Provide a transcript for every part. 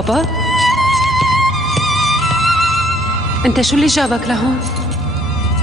بابا؟ أنت شو اللي جابك لهون؟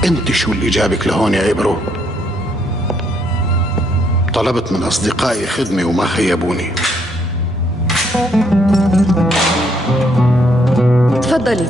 أنت شو اللي جابك لهون يا إبرو؟ طلبت من أصدقائي خدمة وما خيبوني. تفضلي.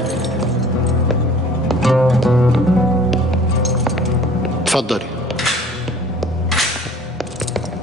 تفضلي.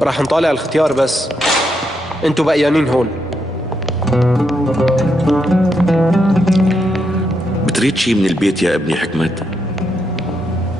راح نطالع الختيار بس. أنتوا بقيانين هون. بتريد شي من البيت يا ابني حكمت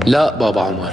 لا بابا عمر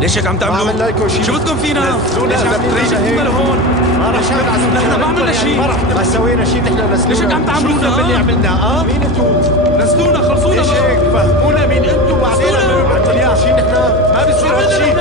ليش هيك عم تعملوا؟ شو بدكم فينا؟ ليش عم عم هون؟ نحن ما عملنا شيء. ما سوينا شيء نحن نزلونا ليش عم تعملونا، شو الذنب اللي ها؟ عملناه آه مين أنتوا؟ نزلونا خلصونا ليش. هيك فهمونا مين أنتوا بعدين. عملنا شيء نحن ما بيصير هالشيء.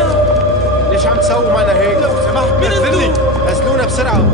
ليش عم تسووا معنا هيك؟ لو سمحت مين نزلني؟ نزلونا بسرعة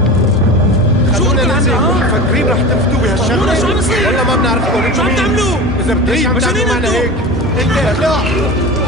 شو خلونا ننزل؟ مفكرين رح تنفتوا بهالشغلة فهمونا شو عم يصير؟ والله ما بنعرفكم أنتوا شو عم؟ تعملوا؟ إذا ليش عم تعملوا معنا؟ هيك؟ إنت لا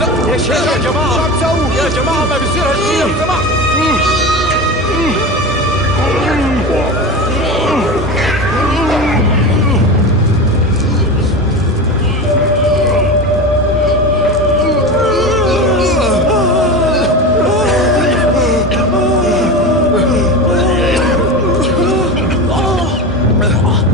لا ليش هيك يا جماعة؟ شو عم تسووا؟ يا جماعة ما بيصير هالشيء لو سمحت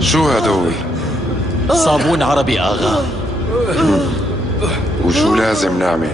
شو هدول؟ صابون عربي آغا. وشو لازم نعمل؟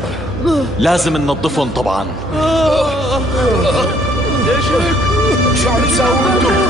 لازم ننظفهم طبعا. ليش هيك؟ شو عم تسووا أنتوا؟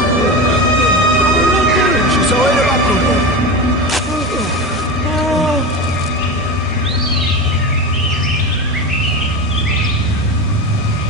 شو سوينا معكم؟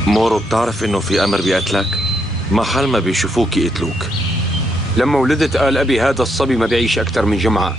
مورو بتعرف إنه في أمر بيقتلك محل ما بيشوفوك يقتلوك لما ولدت قال أبي هذا الصبي ما بيعيش أكثر من جمعة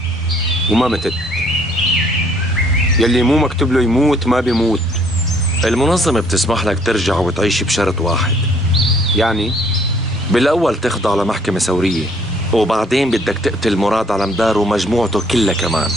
وما متت يلي مو مكتوب له يموت ما بيموت المنظمة بتسمح لك ترجع وتعيش بشرط واحد يعني؟ بالأول تخضع لمحكمة ثورية وبعدين بدك تقتل مراد على مدار ومجموعته كلها كمان.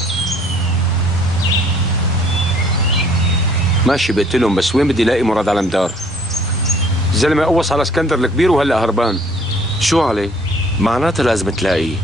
ماشي بقتلهم بس وين بدي الاقي مراد على مدار؟ الزلمة قوص على اسكندر الكبير وهلا هربان. شو عليه؟ معناتها لازم تلاقيه.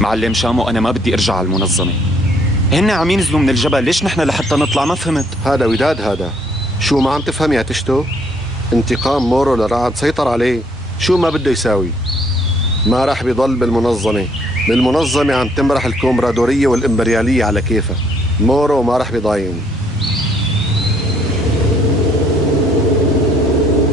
معلم شامو أنا ما بدي أرجع على المنظمة. هن عم ينزلوا من الجبل ليش نحن لحتى نطلع؟ ما فهمت. هذا وداد هذا. شو ما عم تفهم يا تشتو؟ انتقام مورو لرعد سيطر عليه. شو ما بده يساوي؟ ما راح بيضل بالمنظمة. بالمنظمة عم تمرح الكومرادورية والإمبريالية على كيفها. مورو ما راح بيضاين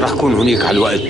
رح كون هنيك على الوقت.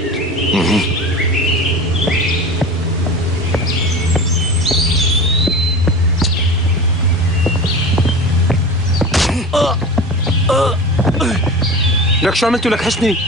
لك شو عملتوا لك حسني؟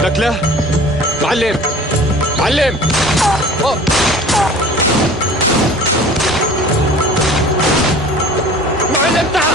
لك لا. معلم. معلم. معلم تعال.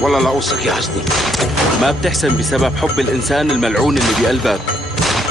والله لا اوصك يا حسني ما بتحسن بسبب حب الإنسان الملعون اللي بقلبك.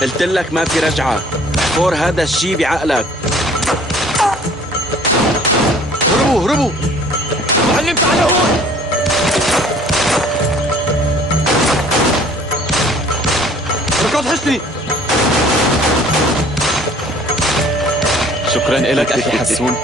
قلت لك ما في رجعة. احفر هذا الشي بعقلك. هربوا هربوا معلم تعال هون. ركض حسني. شكرا لك أخي حسون.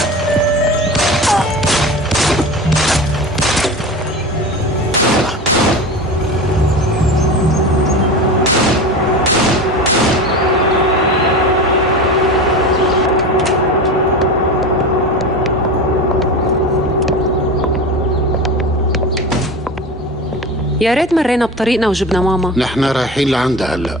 يا ريت مرينا بطريقنا وجبنا ماما. نحن رايحين لعندها هلا.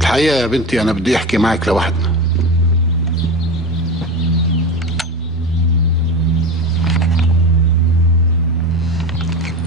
الحقيقة يا بنتي أنا بدي أحكي معك لوحدنا.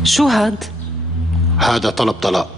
شو هاد؟ هذا طلب طلاق.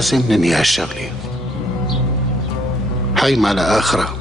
لازم ننهي هالشغلة. هي ما لا آخرة.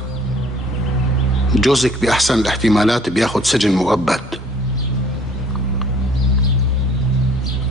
جوزك بأحسن الاحتمالات بياخد سجن مؤبد.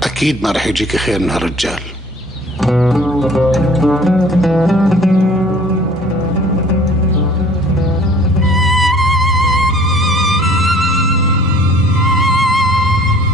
أكيد ما رح يجيك خير من هالرجال.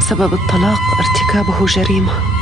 سبب الطلاق ارتكابه جريمة.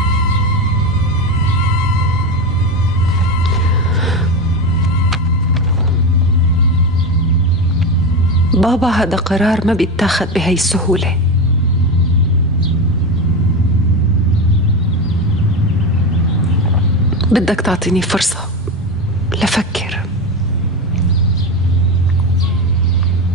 بابا هذا قرار ما بيتاخد بهي السهولة. بدك تعطيني فرصة لفكر.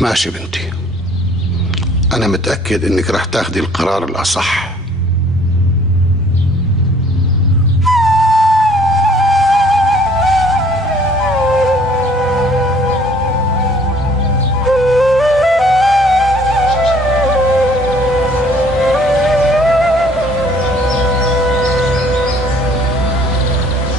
ماشي بنتي. أنا متأكد إنك رح تاخدي القرار الأصح.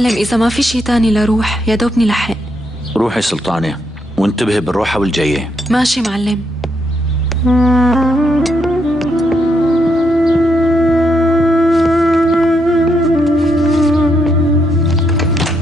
معلم إذا ما في شي تاني لروح يا دوبني لحق روحي سلطانة وانتبهي بالروحة والجاية ماشي معلم.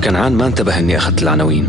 كنعان ما انتبه إني أخذت العناوين.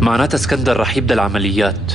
معناتها اسكندر رح يبدا العمليات.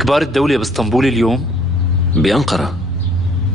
كبار الدولة باسطنبول اليوم. بأنقرة.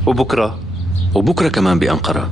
وبكرة. وبكرة كمان بأنقرة.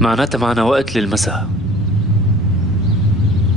معناتها معنا وقت للمساء.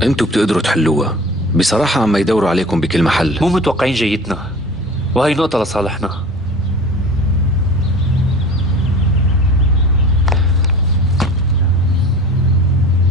أنتوا بتقدروا تحلوها. بصراحة عم يدوروا عليكم بكل محل. مو متوقعين جيتنا وهي نقطة لصالحنا.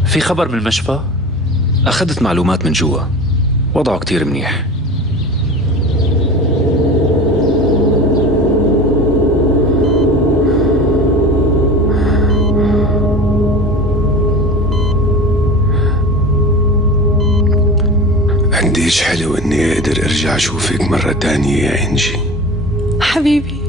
في خبر من المشفى؟ أخذت معلومات من جوا. وضعه كتير منيح. قديش حلو إني أقدر أرجع أشوفك مرة تانية يا إنجي. حبيبي.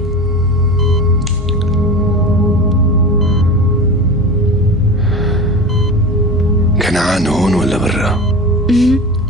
كنعان هون ولا برا؟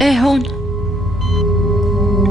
إيه هون.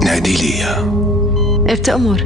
اهدي لي إياه. إيه بتأمر.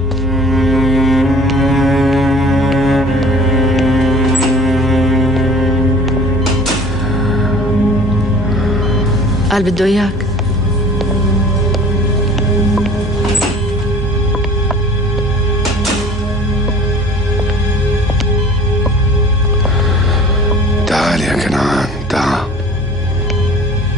قال بده إياك.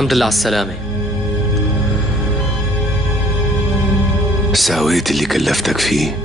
الحمد لله على السلامة. ساويت اللي كلفتك فيه؟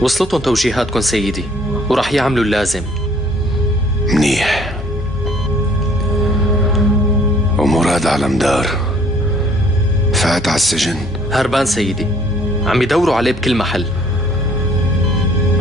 وصلتهم توجيهاتكم سيدي ورح يعملوا اللازم. منيح. ومراد على مدار. فات على السجن؟ هربان سيدي عم يدوروا عليه بكل محل.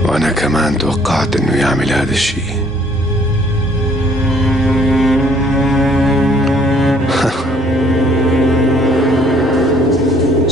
وأنا كمان توقعت إنه يعمل هذا الشيء.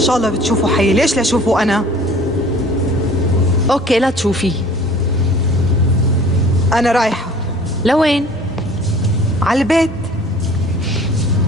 شاء الله بتشوفوا حي. ليش لا أشوفه أنا؟ okay لا تشوفيه أنا رايحة. لوين؟ على البيت.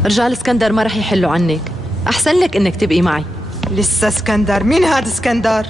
رجال اسكندر ما رح يحلوا عنك. أحسن لك إنك تبقي معي. لسه اسكندر. مين هذا اسكندر؟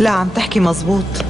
لا عم تحكي مزبوط.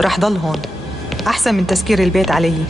رح ضل هون. أحسن من تسكير البيت علي.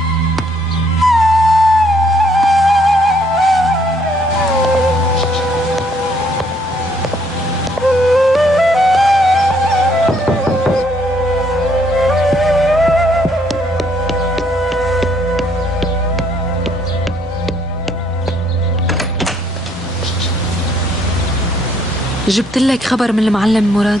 جبت لك خبر من المعلم مراد؟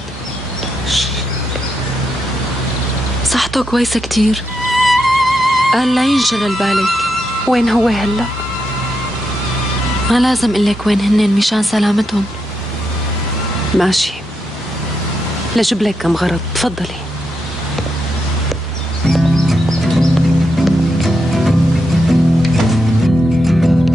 صحته كويسة كتير. قال لا ينشغل بالك. وين هو هلا؟ ما لازم أقول لك وين هنن مشان سلامتهم. ماشي. لجيب لك كم غرض تفضلي.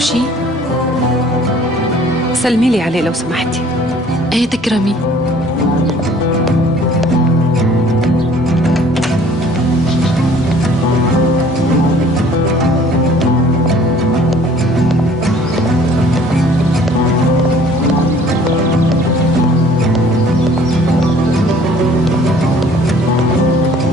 بتحبي تقولي له شي؟ سلمي لي عليه لو سمحتي إيه تكرمي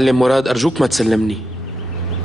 معلم مراد أرجوك ما تسلمني.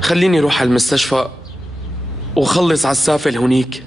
خليني روح على المستشفى وخلص على السافل هونيك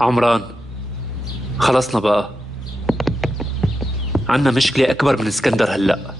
عمران خلصنا بقى. عنا مشكلة أكبر من اسكندر هلأ.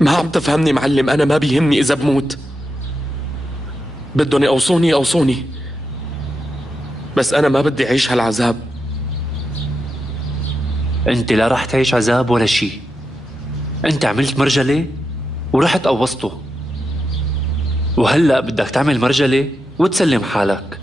ما عم تفهمني معلم أنا ما بيهمني إذا بموت. بدهم يقوصوني يقوصوني. بس أنا ما بدي أعيش هالعذاب. أنت لا رح تعيش عذاب ولا شي. أنت عملت مرجلة؟ ورحت قوصته. وهلأ بدك تعمل مرجلة وتسلم حالك.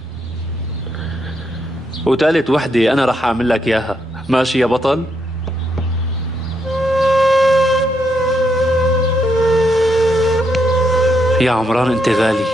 وتالت وحدة أنا رح أعمل لك إياها. ماشي يا بطل؟ يا عمران أنت غالي.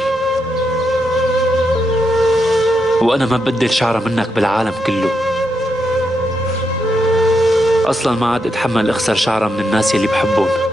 وأنا ما ببدل شعرة منك بالعالم كله. أصلا ما عاد أتحمل أخسر شعرة من الناس يلي بحبهم.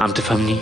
عم تفهمني؟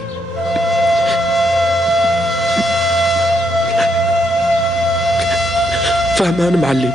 فهمان معلم.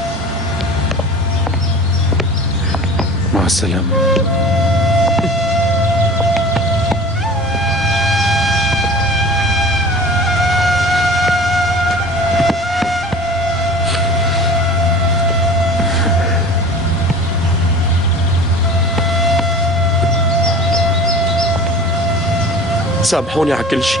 سامحوني على كل شيء.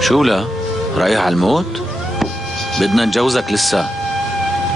شو لا؟ رايح على الموت؟ بدنا نجوزك لسه.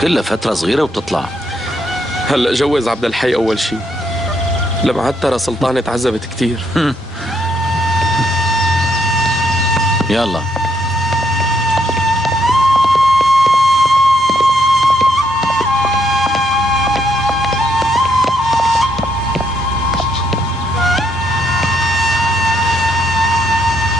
كلها فترة صغيرة وبتطلع. هلا جوز عبد الحي أول شيء. لما عاد ترى سلطانة تعذبت كثير يلا.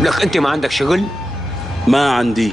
لك انت ما عندك شغل؟ ما عندي.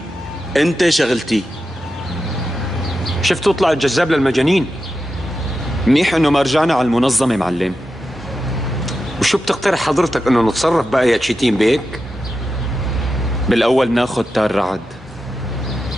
انت شغلتي. شفت تطلع الجذاب للمجانين. منيح إنه ما رجعنا على المنظمة معلم. وشو بتقترح حضرتك إنه نتصرف بقى يا تشيتين بيك بالأول ناخد تار رعد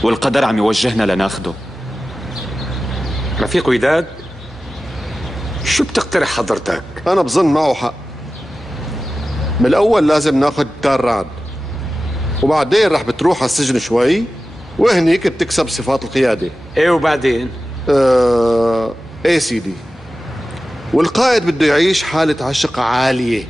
والقدر عم يوجهنا لناخده. رفيق وداد شو بتقترح حضرتك؟ أنا بظن معه حق. من الأول لازم ناخد تار رعد وبعدين رح بتروح على السجن شوي وهنيك بتكسب صفات القيادة. إيه وبعدين؟ آه إيه سيدي والقائد بده يعيش حالة عشق عالية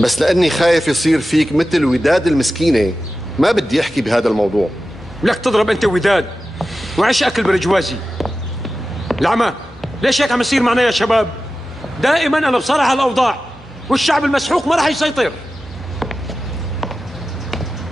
بس لأني خايف يصير فيك مثل وداد المسكينة. ما بدي أحكي بهذا الموضوع. لك تضرب أنت وداد وعيش أكل برجوازي. العمى ليش هيك عم يصير معنا يا شباب؟ دائما أنا بصارع على الاوضاع والشعب المسحوق ما راح يسيطر.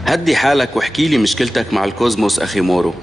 هدي حالك واحكي لي مشكلتك مع الكوزموس أخي مورو.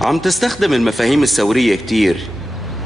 عم تستخدم المفاهيم الثورية كتير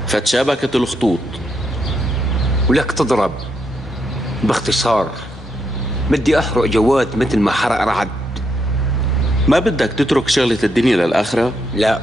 فتشابكت الخطوط. ولك تضرب. باختصار بدي أحرق جواد مثل ما حرق رعد. ما بدك تترك شغلة الدنيا للآخرة؟ لا.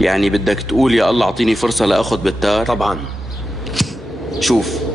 يعني بدك تقول يا الله أعطيني فرصة لأخذ بالتار؟ طبعا. شوف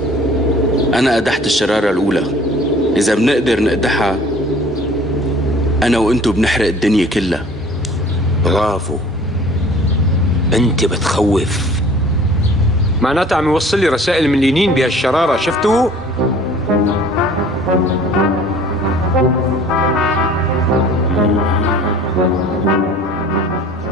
أنا أدحت الشرارة الأولى. إذا بنقدر نقدحها أنا وأنتو بنحرق الدنيا كلها. برافو أنت بتخوف. معناتها عم يوصل لي رسائل من لينين بهالشرارة شفتوا؟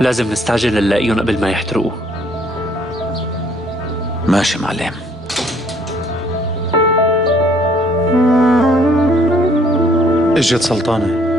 لازم نستعجل نلاقيهم قبل ما يحترقوا. ماشي معلم. اجت سلطانة؟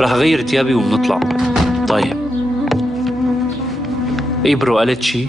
رح اغير ثيابي وبنطلع طيب. إبرو قالت شي؟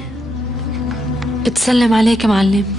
بتسلم عليك معلم.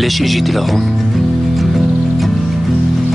ليش اجيتي لهون؟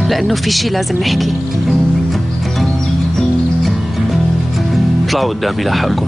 لأنه في شي لازم نحكي. اطلعوا قدامي لاحقكم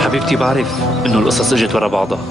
حبيبتي بعرف إنه القصص إجت ورا بعضها.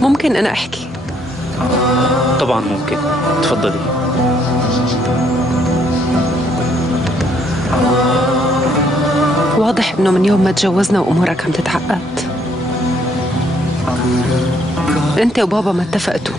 ممكن أنا أحكي؟ طبعا ممكن. تفضلي. واضح إنه من يوم ما تجوزنا وأمورك عم تتعقد أنت وبابا ما اتفقتوا.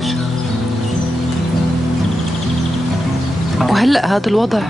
وهلأ هذا الوضع؟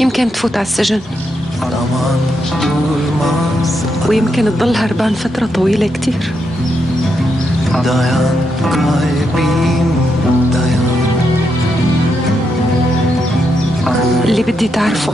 يمكن تفوت على السجن. ويمكن تضل هربان فترة طويلة كتير. اللي بدي تعرفه.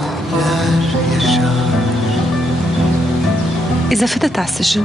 إذا فتت على السجن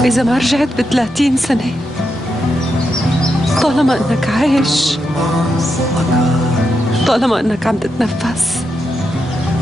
وإذا ما رجعت بثلاثين سنة طالما إنك عايش طالما إنك عم تتنفس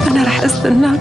أنا رح أستناك.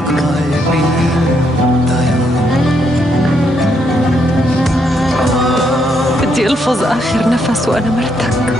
بدي ألفظ آخر نفس وأنا مرتك.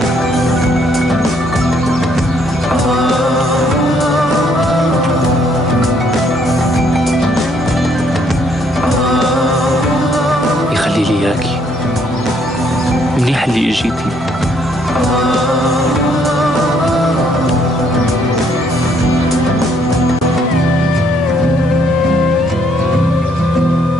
اللي اجيتي.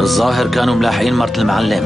الظاهر كانوا ملاحقين مرت المعلم.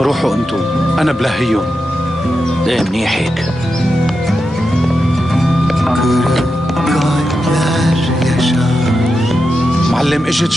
روحوا أنتم. أنا بلهيهم إيه منيح هيك. معلم اجت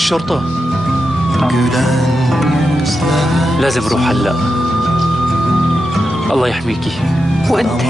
yüzler لازم روح هلا. الله يحميكي. وأنت.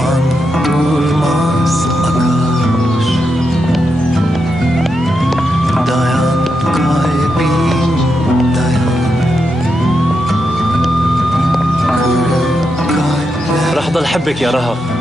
رح ضل حبك يا رهف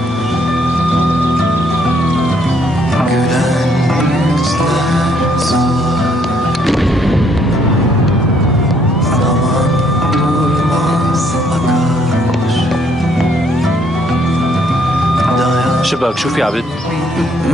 شبك شو في عبد؟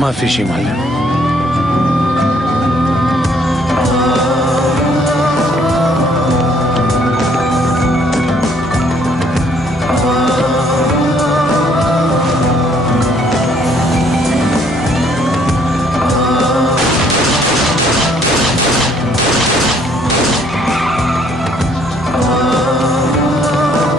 ما في شي معلم.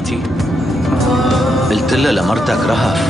شو قلت لها لمرتك رهف.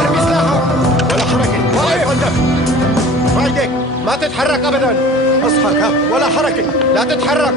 ارمي سلاحك ولا حركة واقف عندك ما تتحرك ابدا. اصحك ها ولا حركة. لا تتحرك.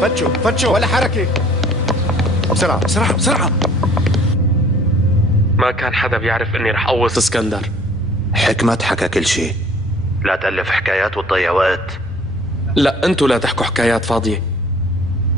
فتشوا فتشوا ولا حركة. بسرعة بسرعة بسرعة. ما كان حدا بيعرف إني رح قوص اسكندر. حكمت حكى كل شيء. لا تألف حكايات وتضيع وقت. لا أنتوا لا تحكوا حكايات فاضية.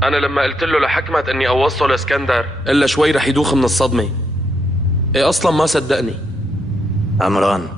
أنا لما قلت له لحكمت إني قوصته لاسكندر. إلا شوي رح يدوخ من الصدمة. إيه أصلا ما صدقني. عمران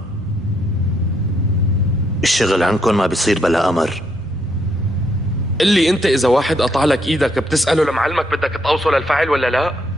الشغل عندكم ما بيصير بلا أمر. اللي أنت إذا واحد قطع لك إيدك بتسأله لمعلمك بدك تقوصه للفعل ولا لا؟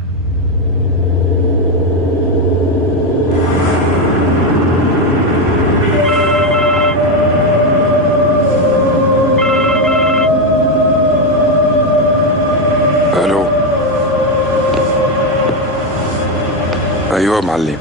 أيوه معلم.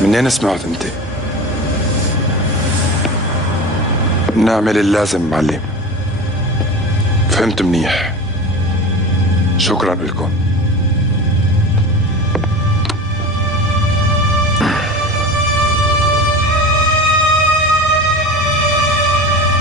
منين سمعت أنت. نعمل اللازم معلم. فهمت منيح. شكرا لكم.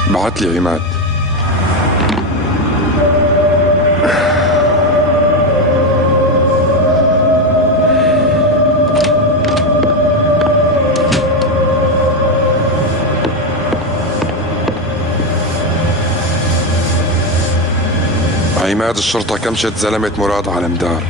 بعت لي عماد. عماد الشرطة كمشت زلمة مراد على مدار.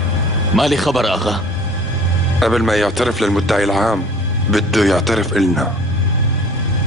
مالي خبر أغا قبل ما يعترف للمدعي العام بده يعترف إلنا.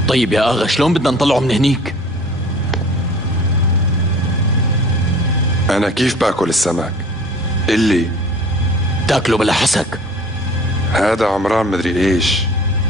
طيب يا أغا شلون بدنا نطلعه من هنيك؟ أنا كيف باكل السمك؟ اللي تاكله بلا حسك. هذا عمران مدري إيش.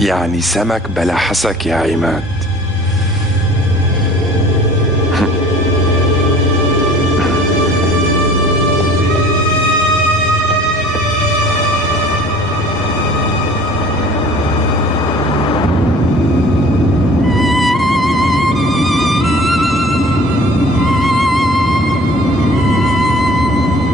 يعني سمك بلا حسك يا عماد.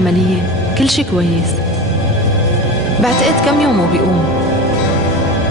العملية كل شي كويس. بعتقد كم يوم وبيقوم.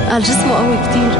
قال جسمه قوي كتير.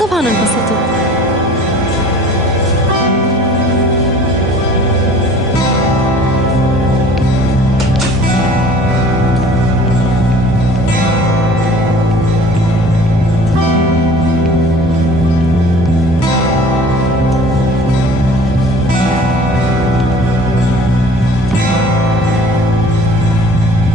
طبعا انبسطت.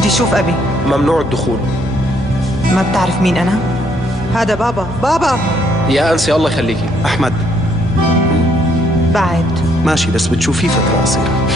بدي أشوف أبي. ممنوع الدخول. ما بتعرف مين أنا؟ هذا بابا. بابا! يا أنسي الله يخليكي. أحمد. بعد. ماشي بس بتشوفيه فترة قصيرة.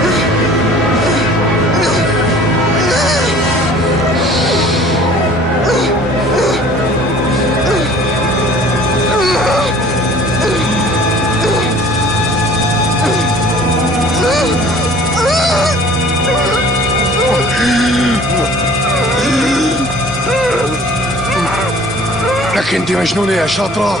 مجنونة يا شاطرة.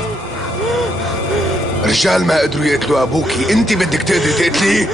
رجال ما قدروا يقتلوا ابوكي أنت بدك تقدري تقتليه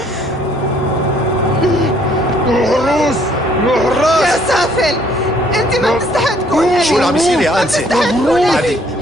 حراس حراس يا سافل أنت ما بتستحق تكون شو اللي عم يصير يا أنسة؟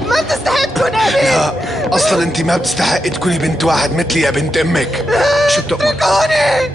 ما بتستحق تكون بتستحق ابي لا أصلا أنت ما بتستحقي تكوني بنت واحد مثلي يا بنت أمك. شو اتركوني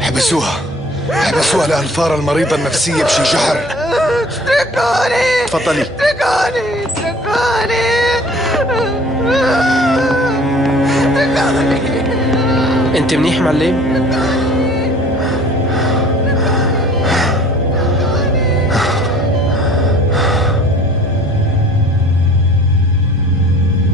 حبسوها حبسوها لهالفارة المريضة النفسية بشي جحر. اتركوني تفضلي. اتركوني أنت منيح معلم؟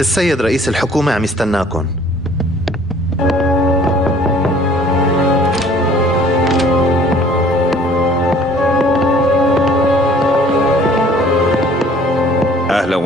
السيد رئيس الحكومة عم يستناكم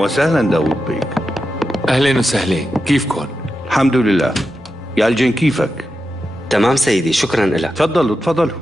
وسهلا داود بيك. اهلين وسهلين كيفكم الحمد لله. يا الجن كيفك؟ تمام سيدي شكرا لك. تفضلوا تفضلوا.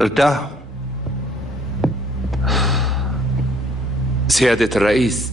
ارتاحوا. سيادة الرئيس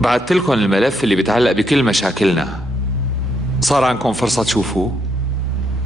بعثت لكم الملف اللي بيتعلق بكل مشاكلنا. صار عندكم فرصة تشوفوه؟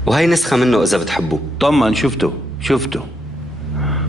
وهي نسخة منه إذا بتحبوا طمن شفته شفته.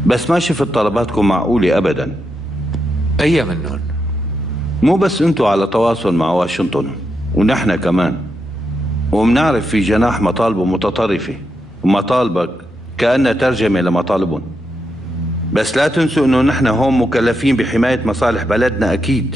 بس ما شفت طلباتكم معقولة أبدا. أي منهم؟ مو بس أنتوا على تواصل مع واشنطن ونحن كمان. ومنعرف في جناح مطالبه متطرفة ومطالبك كأنها ترجمة لمطالبهم. بس لا تنسوا إنه نحن هون مكلفين بحماية مصالح بلدنا أكيد.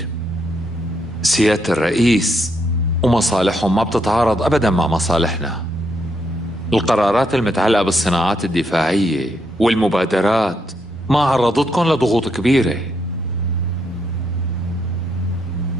سيادة الرئيس ومصالحهم ما بتتعارض أبدا مع مصالحنا. القرارات المتعلقة بالصناعات الدفاعية والمبادرات ما عرضتكم لضغوط كبيرة.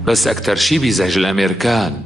بس أكتر شي بيزعج الأمريكان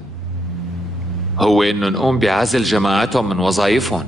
هو إنه نقوم بعزل جماعتهم من وظائفهم.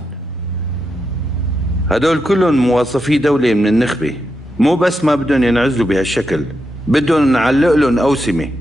هدول كلهم موظفي دولة من النخبة. مو بس ما بدهم ينعزلوا بهالشكل بدهم نعلق لهم أوسمة.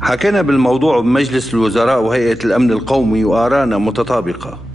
حكينا بالموضوع بمجلس الوزراء وهيئة الأمن القومي وآرانا متطابقة.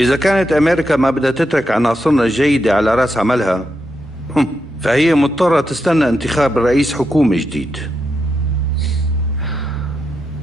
إذا كانت أمريكا ما بدها تترك عناصرنا الجيدة على رأس عملها فهي مضطرة تستنى انتخاب رئيس حكومة جديد.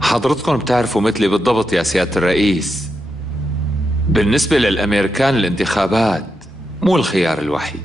حضرتكم بتعرفوا مثلي بالضبط يا سيادة الرئيس. بالنسبة للأمريكان الانتخابات مو الخيار الوحيد.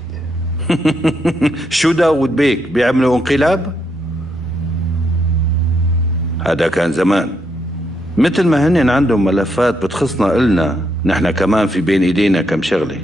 شو داود بيك بيعملوا انقلاب؟ هذا كان زمان. مثل ما هن عندهم ملفات بتخصنا إلنا نحن كمان في بين إيدينا كم شغلة.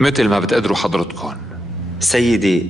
مثل ما بتقدروا حضرتكم. سيدي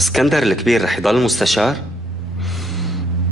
اسكندر الكبير رح يضل مستشار؟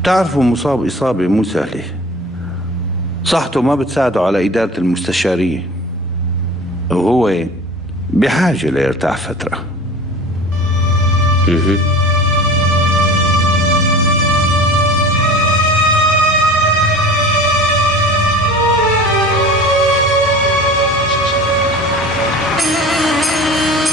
بتعرفوا مصاب إصابة مو سهلة. صحته ما بتساعده على إدارة المستشارية. وهو بحاجة ليرتاح فترة.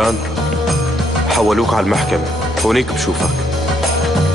عمران حولوك على المحكمة هونيك بشوفك.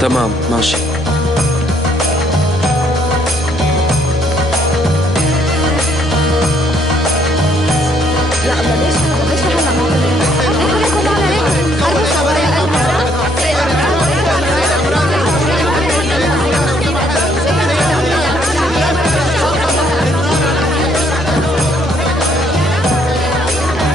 تمام ماشي.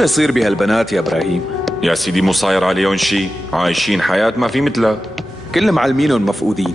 بده يصير بهالبنات يا إبراهيم؟ يا سيدي مو صاير عليهم شيء عايشين حياة ما في مثلها. كل معلمينهم مفقودين.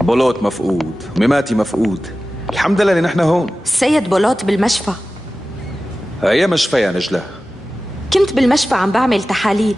بولوت مفقود. ميماتي مفقود. الحمد لله اللي نحن هون. السيد بولوت بالمشفى. هي مشفى يا نجلة. كنت بالمشفى عم بعمل تحاليل.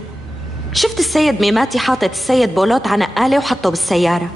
شفت السيد ميماتي حاطط السيد بولوت على نقالة وحطه بالسيارة.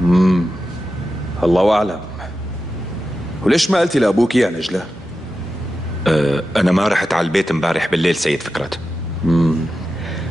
امم الله أعلم. وليش ما قلتي لأبوك يا نجلة؟ أه أنا ما رحت على البيت امبارح بالليل سيد فكرت امم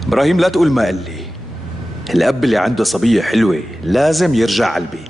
إبراهيم لا تقول ما قال لي. الأب اللي عنده صبية حلوة لازم يرجع على البيت.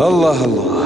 الله الله.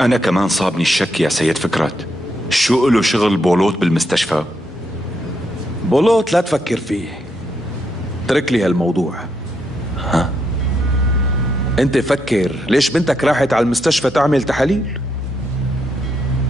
أنا كمان صابني الشك يا سيد فكرت شو له شغل بولوت بالمستشفى؟ بولوت لا تفكر فيه. اترك لي هالموضوع. ها؟ أنت فكر ليش بنتك راحت على المستشفى تعمل تحاليل؟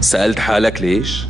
سألت حالك ليش؟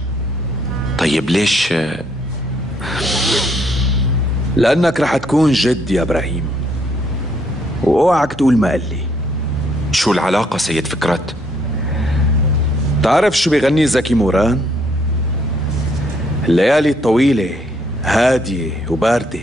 طيب ليش؟ لأنك رح تكون جد يا إبراهيم. وأوعك تقول ما قال لي. شو العلاقة سيد فكرت؟ تعرف شو بيغني زكي موران؟ الليالي الطويلة هادية وباردة.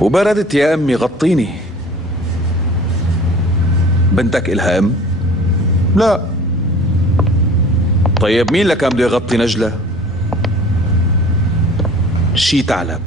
وبردت يا أمي غطيني. بنتك إلها أم؟ لا طيب مين لك كان بده يغطي نجلة؟ شي ثعلب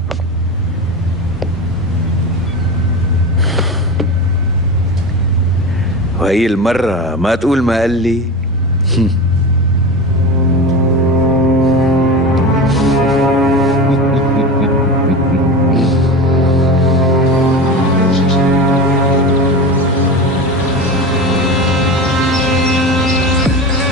وهي المرة ما تقول ما قال لي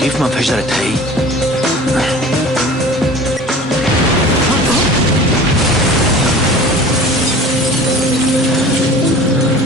كيف ما انفجرت هي؟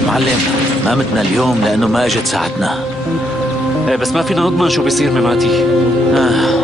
معلم ما متنا اليوم لأنه ما إجت ساعتنا. إيه بس ما فينا نضمن شو بيصير مماتي آه.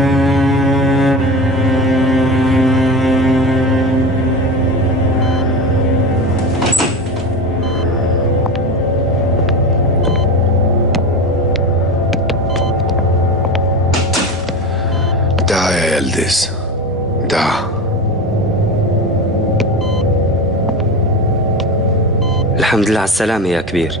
السلامة يا كبير.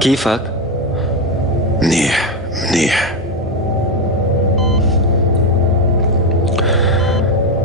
كيفك؟ منيح منيح.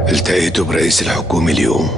التقيت برئيس الحكومة اليوم.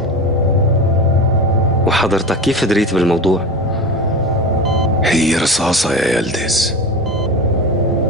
وحضرتك كيف دريت بالموضوع؟ هي رصاصة يا يلدز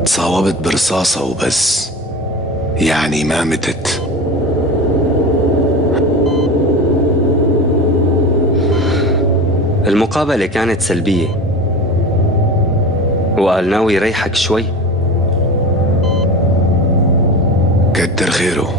تصاوبت برصاصة وبس. يعني ما متت. المقابلة كانت سلبية. وقال ناوي يريحك شوي. كتر خيره.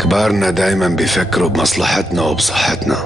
كبارنا دايما بيفكروا بمصلحتنا وبصحتنا.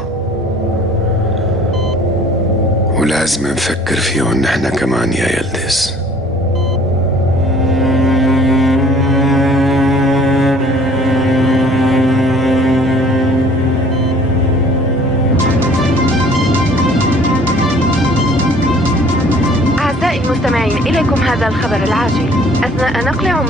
ولازم نفكر فيهم نحن كمان يا يلدز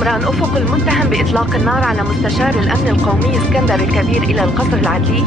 عمران أفق المتهم بإطلاق النار على مستشار الأمن القومي إسكندر الكبير إلى القصر العدلي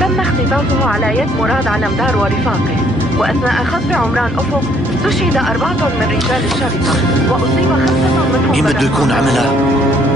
تم اختطافه على يد مراد علمدار ورفاقه وأثناء خطف عمران أفق استشهد أربعة من رجال الشرطة وأصيب خمسة منهم بده يكون عملها؟